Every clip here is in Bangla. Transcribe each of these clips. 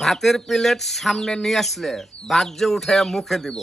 ভাতের প্লেট সামনে নিয়ে আসলে ভাত যে উঠাইয়া মুখে দিব।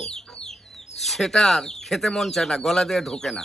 সেটা আর খেতে মন চায় না, গলা দিয়ে ঢোকে না।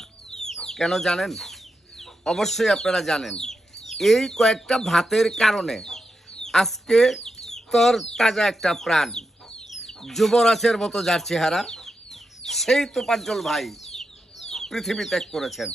কেন জানেন? অবশ্যই আপনারা জানেন, এই কয়েকটা ভাতের কারণে আজকে তর তাজা একটা প্রাণ, যুবরাজের মতো যার চেহারা, সেই তোপাজ্জল ভাই পৃথিবী ত্যাগ করেছেন।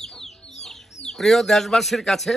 প্রিয় দেশবাসীর কাছে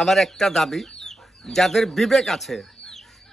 আমার একটা দাবি, যাদের বিবেক আছে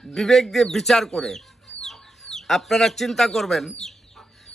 বিবেক দিয়ে বিচার করে। আপনারা চিন্তা করবেন,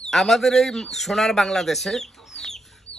আমাদের এই সোনার বাংলাদেশে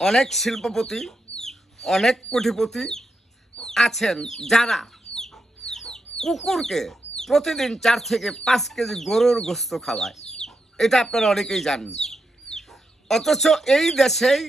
অনেক শিল্পপতি, অনেক কোটিপতি আছেন যারা কুকুরকে প্রতিদিন চার থেকে পাঁচ কেজি গরুর গোস্ত খাওয়ায়। এটা আপনারা অনেকেই জানেন। অথচ এই দেশেই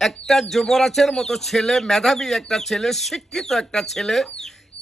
একটা যুবরাজের মতো ছেলে, মেধাবী একটা ছেলে, শিক্ষিত একটা ছেলে,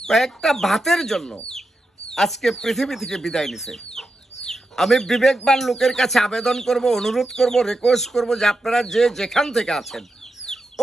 কয়েকটা ভাতের জন্য আজকে পৃথিবী থেকে বিদায় নিছে। আমি বিবেকবান লোকের কাছে আবেদন করব, অনুরোধ করব রিকোয়েস্ট করব যে আপনারা যে যেখান থেকে আছেন,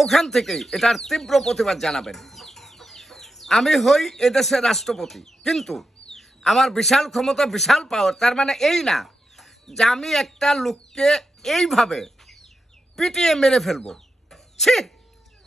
ওখান থেকেই এটার তীব্র প্রতিবাদ জানাবেন। আমি হই এদেশের রাষ্ট্রপতি, কিন্তু আমার বিশাল ক্ষমতা, বিশাল পাওয়ার তার মানে এই না যে আমি একটা লোককে এইভাবে পিটিয়ে মেরে ফেলব। ছি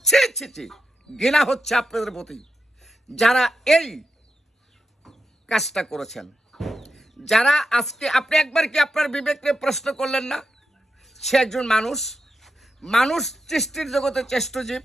ছি ছি ছি, ঘৃণা হচ্ছে আপনাদের প্রতি। যারা এই কাজটা করেছেন। যারা আজকে আপনি একবার কি আপনার বিবেককে প্রশ্ন করলেন না? সে একজন মানুষ। মানুষ সৃষ্টির জগতে চেষ্টজীব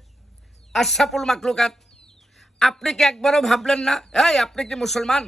আশাপুল মাকলুকাত আপনি কি একবারও ভাবলেন না, এই, আপনি কি মুসলমান?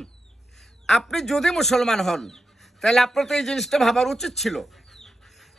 আপনি যদি মুসলমান হন, তাহলে আপনার তো এই জিনিসটা ভাবার উচিত ছিল।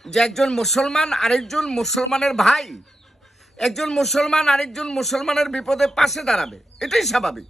যে একজন মুসলমান আরেকজন মুসলমানের ভাই, একজন মুসলমান আরেকজন মুসলমানের বিপদে পাশে দাঁড়াবে। এটাই স্বাভাবিক।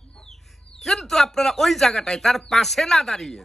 কিন্তু আপনারা ওই জায়গাটায় তার পাশে না দাঁড়িয়ে,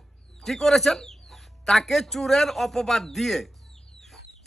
কি করেছেন? তাকে চুরের অপবাদ দিয়ে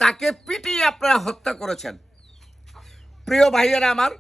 তাকে পিটিয়ে আপনারা হত্যা করেছেন। প্রিয় ভাইয়েরা আমার,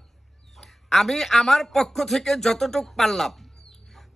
আমি আমার পক্ষ থেকে যতটুক পারলাম,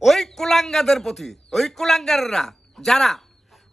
ওই কুলাঙ্গাদের প্রতি, ওই কুলাঙ্গাররা, যারা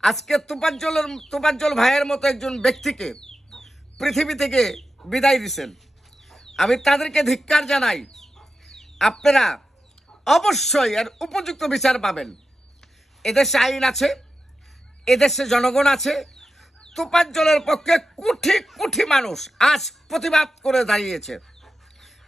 আজকে তুপাজ্জলের তুপাজ্জল ভাইয়ের মতো একজন ব্যক্তিকে পৃথিবী থেকে বিদায় দিছেন, আমি তাদেরকে ধিক্কার জানাই, আপনারা অবশ্যই এর উপযুক্ত বিচার পাবেন। এদেশে আইন আছে, এদেশে জনগণ আছে তুপাজ্জলের পক্ষে কোটি কোটি মানুষ আজ প্রতিবাদ করে দাঁড়িয়েছে।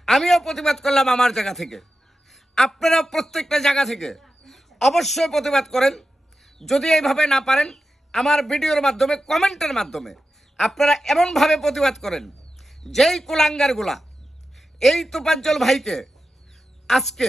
আমিও প্রতিবাদ করলাম আমার জায়গা থেকে। আপনারা প্রত্যেকটা জায়গা থেকে অবশ্যই প্রতিবাদ করেন। যদি এইভাবে না পারেন, আমার ভিডিওর মাধ্যমে, কমেন্টের মাধ্যমে আপনারা এমনভাবে প্রতিবাদ করেন, যেই কুলাঙ্গারগুলা, এই তোপাঞ্চল ভাইকে আজকে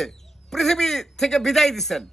পৃথিবী থেকে বিদায় দিছেন।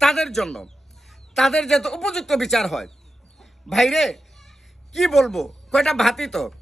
তাদের জন্য। তাদের যাতে উপযুক্ত বিচার হয়। ভাইরে, কি বলব? কয়টা ভাতি তো।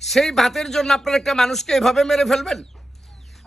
সেই ভাতের জন্য আপনারা একটা মানুষকে এভাবে মেরে ফেলবেন?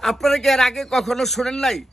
আপনারা কি এর আগে কখনো শোনেন নাই?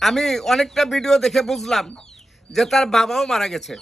আমি অনেকটা ভিডিও দেখে বুঝলাম যে তার বাবাও মারা গেছে।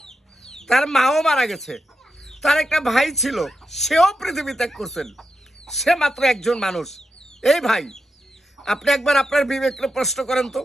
তার মাও মারা গেছে। তার একটা ভাই ছিল, সেও পৃথিবী ত্যাগ করছেন। সে মাত্র একজন মানুষ। এই ভাই আপনি একবার আপনার বিবেককে প্রশ্ন করেন তো,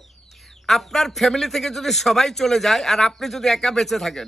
আপনার ফ্যামিলি থেকে যদি সবাই চলে যায় আর আপনি যদি একা বেঁচে থাকেন,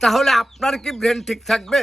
তাহলে আপনার কি ব্রেন ঠিক থাকবে?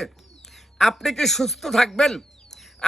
আপনি কি সুস্থ থাকবেন?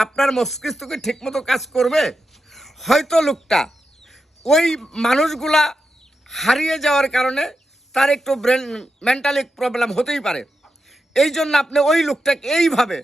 আপনার মস্তিষ্ক কি ঠিকমতো কাজ করবে? হয়তো লোকটা ওই মানুষগুলা হারিয়ে যাওয়ার কারণে তার একটু ব্রেন মেন্টালি প্রবলেম হতেই পারে। এই জন্য আপনি ওই লোকটাকে এইভাবে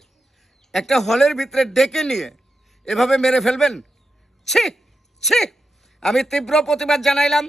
একটা হলের ভিতরে ডেকে নিয়ে এভাবে মেরে ফেলবেন। ছি! ছি, আমি তীব্র প্রতিবাদ জানাইলাম।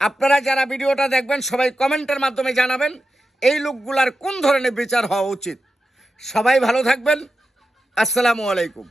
আপনারা যারা ভিডিওটা দেখবেন, সবাই কমেন্টের মাধ্যমে জানাবেন, এই লোকগুলার কোন ধরনের বিচার হওয়া উচিত। সবাই ভালো থাকবেন। আসসালামু আলাইকুম।